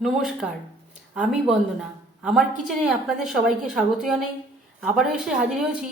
নমস্কার, আমি বন্দনা। আমার কিচেনে আপনাদের সবাইকে স্বাগত জানাই। আবারও এসে হাজির হয়েছি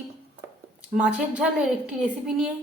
মাছের ঝালের একটি রেসিপি নিয়ে।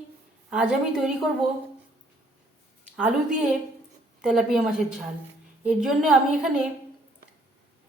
আজ আমি তৈরি করব আলু দিয়ে তেলাপিয়া মাছের ঝাল। এর জন্য আমি এখানে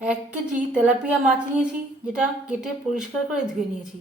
এক কেজি তেলাপিয়া মাছ নিয়েছি, যেটা কেটে পরিষ্কার করে ধুয়ে নিয়েছি।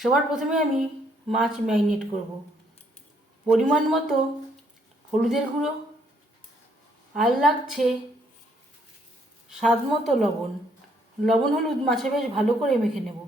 সবার প্রথমে আমি মাছ ম্যারিনেট করব। পরিমাণ মতো হলুদের গুঁড়ো। আর লাগছে স্বাদ মতো লবণ। লবণ হলুদ মাছে বেশ ভালো করে মেখে নেব।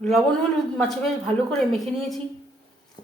লবণ হলুদ মাছে বেশ ভালো করে মেখে নিয়েছি।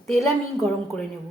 তেল আমি গরম করে নেব।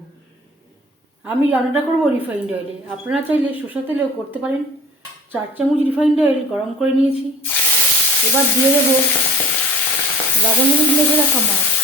আমি রান্নাটা করব রিফাইন্ড অয়েলে। আপনারা চাইলে সরষের তেলেও করতে পারেন। চার চামচ রিফাইন্ড অয়েল গরম করে নিয়েছি। এবার দিয়ে দেবো লবণ হলুদ মেখে রাখা মাছ।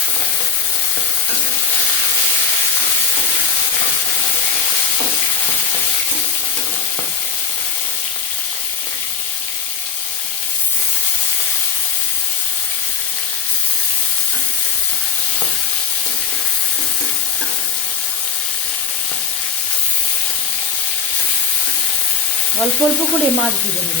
অল্প অল্প করে মাছ ভেজে নেব।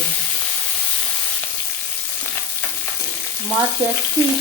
মাছ এক পিস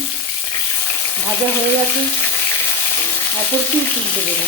ভাজা হয়ে গেছে অপর পিস তুলতে দেবো।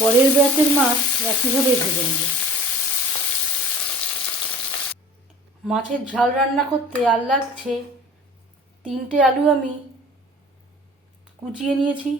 পরের ব্যাচের মাছ একইভাবে ভেজে নেব। মাছের ঝাল রান্না করতে আর লাগছে তিনটে আলু আমি কুচিয়ে নিয়েছি।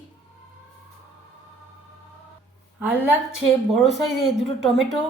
আর লাগছে বড় সাইজের দুটো টমেটো,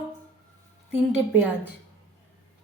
তিনটে পেঁয়াজ।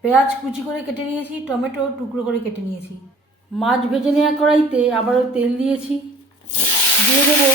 পেঁয়াজ কুচি করে কেটে নিয়েছি, টমেটো টুকরো করে কেটে নিয়েছি। মাছ ভেজে নেওয়া কড়াইতে আবারও তেল দিয়েছি। দিয়ে দেবো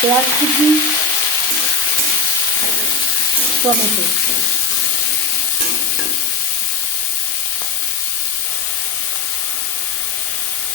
পেঁয়াজ কুচি টমেটো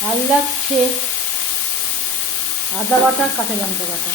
আর লাগছে আদা বাটা, কাঁচা লঙ্কা বাটা।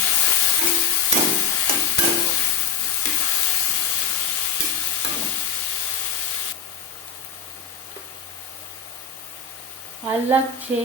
আর লাগছে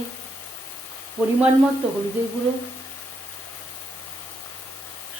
পরিমাণ মতো হলুদের গুঁড়ো,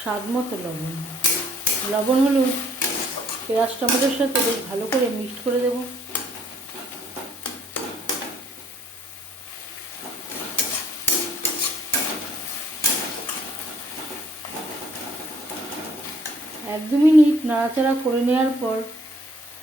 স্বাদ মতো লবণ। লবণ, হলুদ, পেঁয়াজ, টমেটোর সাথে বেশ ভালো করে মিক্সড করে দেব। এক দু মিনিট নাড়াচাড়া করে নেওয়ার পর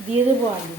দিয়ে দেবো আলু।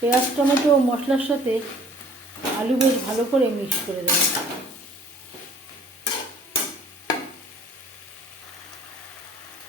পেঁয়াজ, টমেটো মশলার সাথে আলু বেশ ভালো করে মিক্স করে দেবো।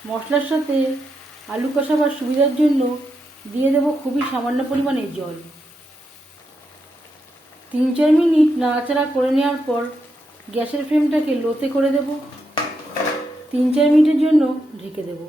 মশলার সাথে আলু কষাবার সুবিধার জন্য দিয়ে দেবো খুবই সামান্য পরিমাণে জল। তিন, চার মিনিট নাড়াচাড়া করে নেওয়ার পর গ্যাসের ফ্লেমটাকে লোতে করে দেব। তিন, চার মিনিটের জন্য ঢেকে দেব।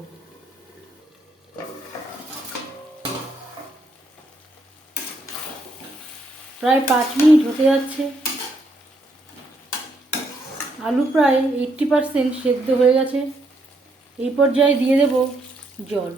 প্রায় পাঁচ মিনিট হতে যাচ্ছে। আলু প্রায় এইট্টি পারসেন্ট সেদ্ধ হয়ে গেছে। এই পর্যায়ে দিয়ে দেব জল।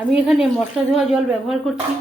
আমি এখানে মশলা ধোয়া জল ব্যবহার করছি,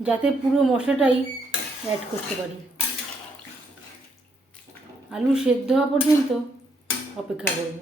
যাতে পুরো মশলাটাই অ্যাড করতে পারি। আলু সেদ্ধ হওয়া পর্যন্ত অপেক্ষা করব।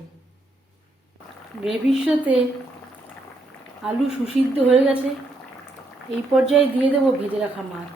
গ্রেভির সাথে আলু সুসিদ্ধ হয়ে গেছে। এই পর্যায়ে দিয়ে দেবো ভেজে রাখা মাছ।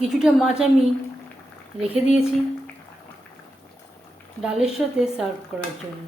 কিছুটা মাছ আমি রেখে দিয়েছি ডালের সাথে সার্ভ করার জন্য।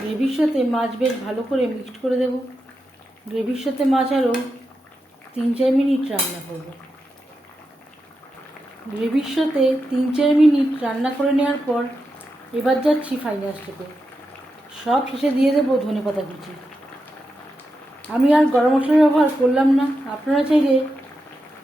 গ্রেভির সাথে মাছ বেশ ভালো করে মিক্সড করে দেব। গ্রেভির সাথে মাছ আরও তিন চার মিনিট রান্না করব। গ্রেভির সাথে তিন চার মিনিট রান্না করে নেওয়ার পর এবার যাচ্ছি ফাইনাল স্টেপে সব শেষে দিয়ে দেবো ধনে পাতা কুচি। আমি আর গরম মশলা ব্যবহার করলাম না। আপনারা চাইলে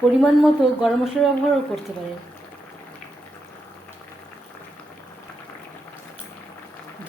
পরিমাণ মতো গরম মশলা ব্যবহারও করতে পারেন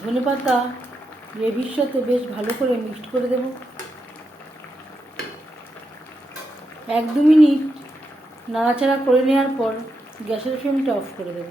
ধনে পাতা গ্রেভির সাথে বেশ ভালো করে মিক্সড করে দেব। এক দু মিনিট নাড়াচাড়া করে নেওয়ার পর গ্যাসের ফ্লেমটা অফ করে দেব।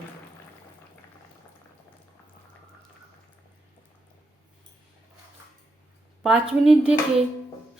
পাঁচ মিনিট ঢেকে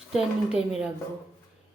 স্ট্যান্ডিং টাইমে রাখব।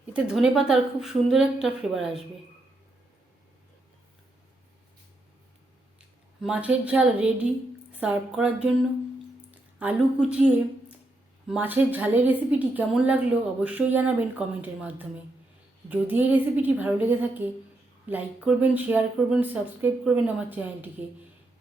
এতে ধনে পাতার খুব সুন্দর একটা ফ্লেভার আসবে। মাছের ঝাল রেডি সার্ভ করার জন্য। আলু কুচিয়ে মাছের ঝালের রেসিপিটি কেমন লাগল অবশ্যই জানাবেন কমেন্টের মাধ্যমে। যদি এই রেসিপিটি ভালো লেগে থাকে লাইক করবেন শেয়ার করবেন সাবস্ক্রাইব করবেন আমার চ্যানেলটিকে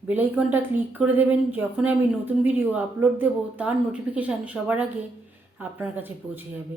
বেলাইকনটা ক্লিক করে দেবেন যখন আমি নতুন ভিডিও আপলোড দেব, তার নোটিফিকেশান সবার আগে আপনার কাছে পৌঁছে যাবে।